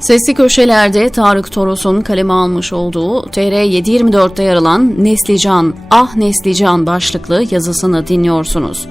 Sesli köşelerde Tarık Toros'un kaleme almış olduğu TR 724'te yer alan Neslican, Ah Neslican başlıklı yazısını dinliyorsunuz.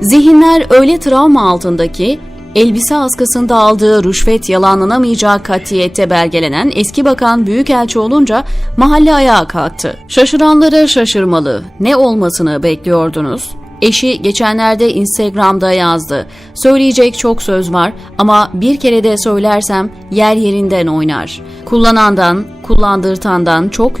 Zihinler öyle travma altındaki elbise askısında aldığı rüşvet yalanlanamayacak katiyette belgelenen eski bakan büyükelçi olunca mahalle ayağa kalktı. Şaşıranlara şaşırmalı. Ne olmasını bekliyordunuz? Eşi geçenlerde Instagram'da yazdı. Söyleyecek çok söz var ama bir kere de söylersem yer yerinden oynar. Kullanandan, kullandırtandan çok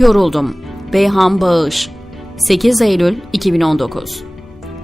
yoruldum. Beyhan Bağış 8 Eylül 2019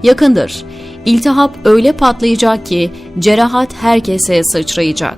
Yakındır. İltihap öyle patlayacak ki cerahat herkese sıçrayacak.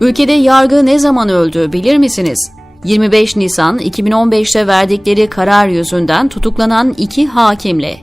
Ülkede yargı ne zaman öldü bilir misiniz? 25 Nisan 2015'te verdikleri karar yüzünden tutuklanan iki hakimle.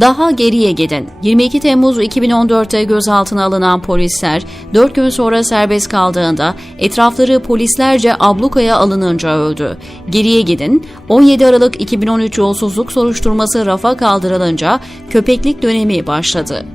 Daha geriye gidin. 22 Temmuz 2014'te gözaltına alınan polisler 4 gün sonra serbest kaldığında etrafları polislerce ablukaya alınınca öldü. Geriye gidin. 17 Aralık 2013 yolsuzluk soruşturması rafa kaldırılınca köpeklik dönemi başladı.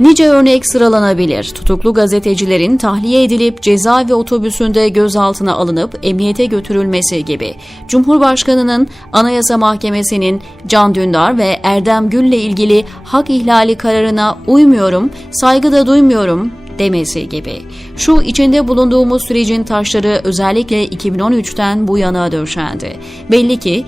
Nice örnek sıralanabilir. Tutuklu gazetecilerin tahliye edilip cezaevi otobüsünde gözaltına alınıp emniyete götürülmesi gibi. Cumhurbaşkanının Anayasa Mahkemesi'nin Can Dündar ve Erdem Gül'le ilgili hak ihlali kararına uymuyorum, saygı da duymuyorum demesi gibi. Şu içinde bulunduğumuz sürecin taşları özellikle 2013'ten bu yana döşendi. Belli ki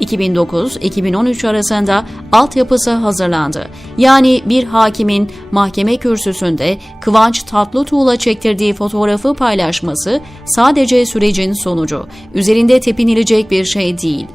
2009-2013 arasında altyapısı hazırlandı. Yani bir hakimin mahkeme kürsüsünde Kıvanç Tatlıtuğ'la çektirdiği fotoğrafı paylaşması sadece sürecin sonucu. Üzerinde tepinilecek bir şey değil.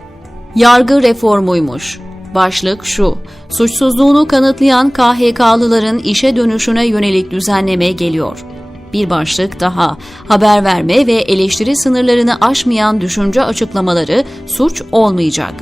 Yargı reformuymuş. Başlık şu, suçsuzluğunu kanıtlayan KHK'lıların işe dönüşüne yönelik düzenleme geliyor. Bir başlık daha, haber verme ve eleştiri sınırlarını aşmayan düşünce açıklamaları suç olmayacak.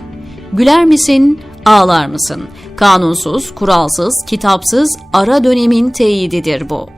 Güler misin, ağlar mısın? Kanunsuz, kuralsız, kitapsız ara dönemin teyididir bu.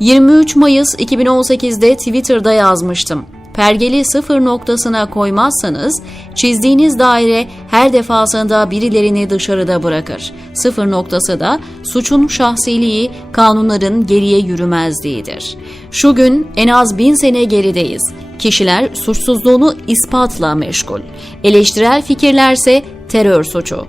23 Mayıs 2018'de Twitter'da yazmıştım. Pergeli sıfır noktasına koymazsanız çizdiğiniz daire her defasında birilerini dışarıda bırakır. Sıfır noktası da suçun şahsiliği, kanunların geriye yürümezliğidir. Şu gün en az bin sene gerideyiz. Kişiler suçsuzluğunu ispatla meşgul. Eleştirel fikirlerse terör suçu.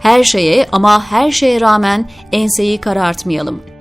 Her şeye ama her şeye rağmen enseyi karartmayalım.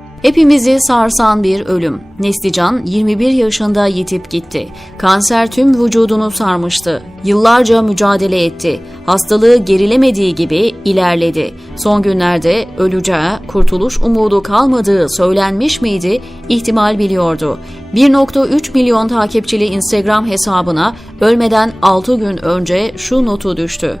Hepimizi sarsan bir ölüm. Neslican 21 yaşında yitip gitti. Kanser tüm vücudunu sarmıştı. Yıllarca mücadele etti. Hastalığı gerilemediği gibi ilerledi. Son günlerde öleceği, kurtuluş umudu kalmadığı söylenmiş miydi? İhtimal biliyordu. 1.3 milyon takipçili Instagram hesabına ölmeden 6 gün önce şu notu düştü.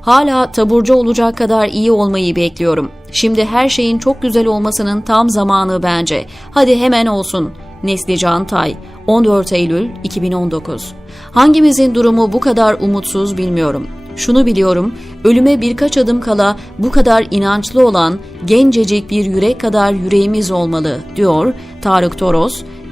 Hala taburcu olacak kadar iyi olmayı bekliyorum. Şimdi her şeyin çok güzel olmasının tam zamanı bence. Hadi hemen olsun. Neslican Tay 14 Eylül 2019 Hangimizin durumu bu kadar umutsuz bilmiyorum. Şunu biliyorum, ölüme birkaç adım kala bu kadar inançlı olan gencecik bir yürek kadar yüreğimiz olmalı, diyor Tarık Toros,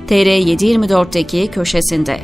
TR724'deki köşesinde.